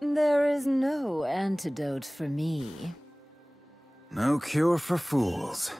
There is no antidote for me. No cure for fools.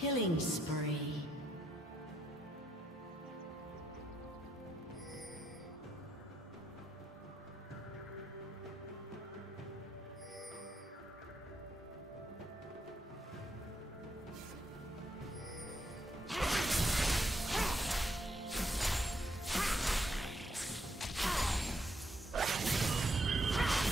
Killing spree.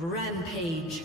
Rampage.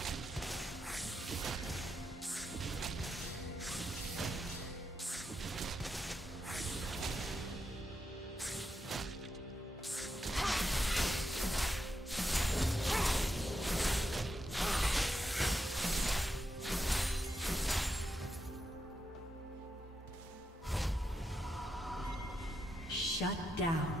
Shut down.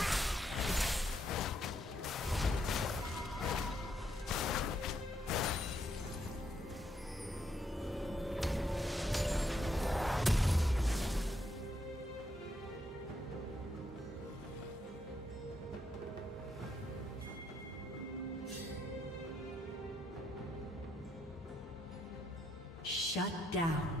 Shut down.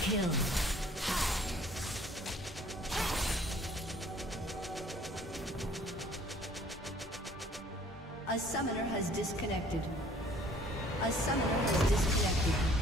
Kill. A summoner has disconnected. A summoner has disconnected.